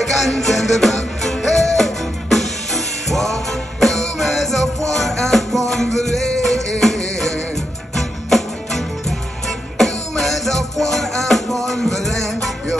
the guns and the bomb. Hey, war, rumors of war upon the land. Rumors of war upon the land, yo.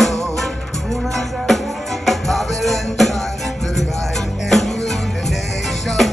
Babylon tried to divide and ruin the nation.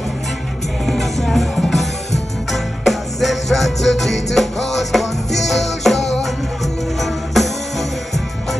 That's their strategy to cause confusion.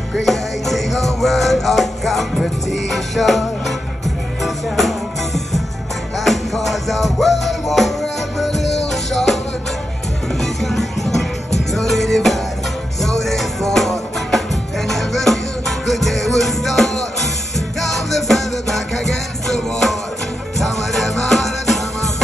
Creating a world of competition. And cause a world war revolution. So they divide, so they fought. They never knew the day would start. Now they find their back against the wall. Some of them are and some are.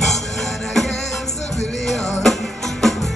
Babylon against a billion.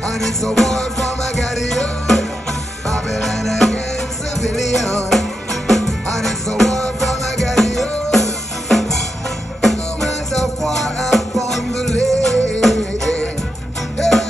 And it's a war from